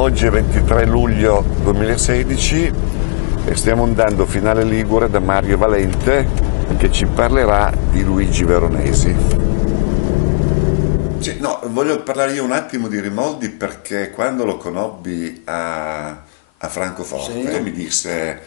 Oggi è 23 luglio 2016 e stiamo andando finale Ligure da Mario Valente che ci parlerà di Luigi Veronesi. Sì, no, voglio parlare io un attimo di Rimoldi perché quando lo conobbi a, a Francoforte Sì. mi disse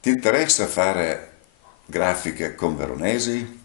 ti interessa fare grafiche con Veronesi?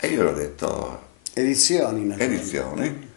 E io gli ho detto Edizioni, naturalmente. edizioni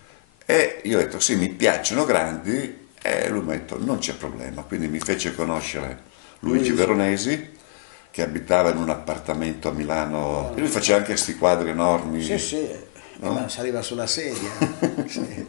e io ho detto sì mi piacciono grandi e lui mi ha detto non c'è problema quindi mi fece conoscere Luigi. Veronesi che abitava in un appartamento a Milano e lui faceva anche questi quadri enormi Sì, sì, No? ma saliva sulla sedia. Sì.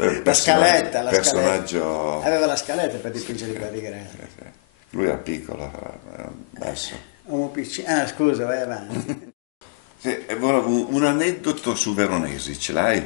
Un La scaletta, la personaggio scaletta. Aveva la scaletta per dipingere i quadri grandi. Eh, sì. lui era piccolo era basso Uomo piccino. Ah, scusa, vai avanti. Un aneddoto su Veronesi ce l'hai?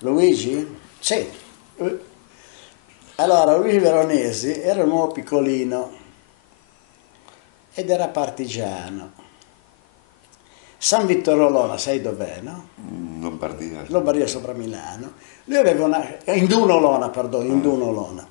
Luigi? Sì. Eh. Allora, Luigi Veronesi era un uomo piccolino ed era partigiano. San Vittoro Lona, sai dov'è, no? Lombardia Lombardia sopra Milano. Lui aveva una... in Dunolona, perdono, in Dunolona.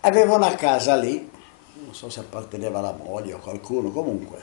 Aveva una casa lì, non so se apparteneva alla moglie o qualcuno, comunque.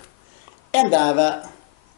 E andava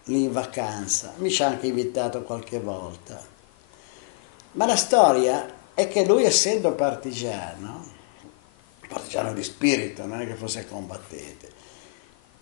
lì in vacanza. Mi ci ha anche invitato qualche volta. Ma la storia è che lui, essendo partigiano, partigiano di spirito, non è che fosse combattente,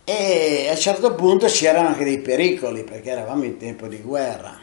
e a un certo punto c'erano anche dei pericoli, perché eravamo in tempo di guerra.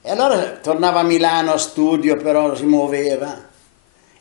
E allora tornava a Milano a studio, però si muoveva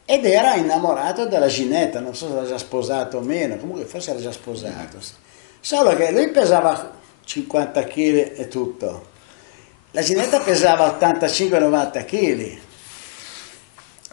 ed era innamorato della Ginetta, non so se era già sposato o meno, comunque forse era già sposato. Solo che lui pesava 50 kg e tutto, la Ginetta pesava 85-90 kg.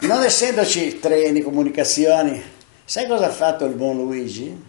Non essendoci treni, comunicazioni, sai cosa ha fatto il buon Luigi?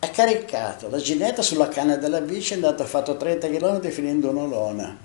Ha caricato la Ginetta sulla canna della bici, è andato, ha fatto 30 km finendo un'olona.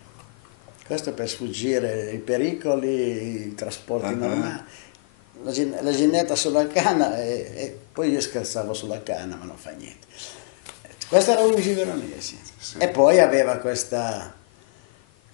Questo per sfuggire i pericoli, i trasporti Ah, normali. La, gin- la Ginetta sulla canna e, e poi io scherzavo sulla canna, ma non fa niente. Questo era Luigi Veronesi. Sì. E poi aveva questa,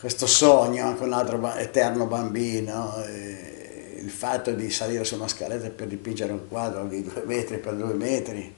questo sogno, anche un altro eterno bambino, il fatto di salire su una scaletta per dipingere un quadro di due metri per due metri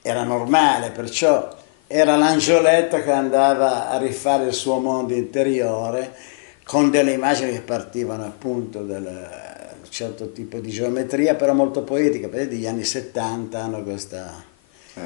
era normale, perciò era l'angioletto che andava a rifare il suo mondo interiore con delle immagini che partivano appunto da un certo tipo di geometria, però molto poetica, perché gli anni 70 hanno questa.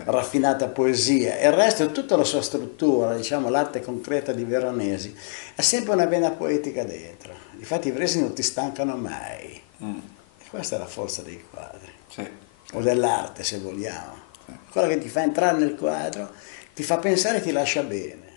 Raffinata poesia e il resto tutta la sua struttura, diciamo l'arte concreta di Veronesi, ha sempre una vena poetica dentro. Infatti i Veronesi non ti stancano mai. Mm, E questa è la forza dei quadri, sì. o dell'arte se vogliamo. Sì. Quello che ti fa entrare nel quadro, ti fa pensare e ti lascia bene.